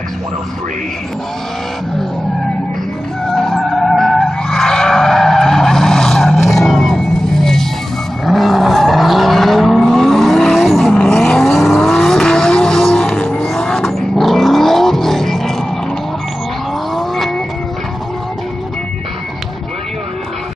X103.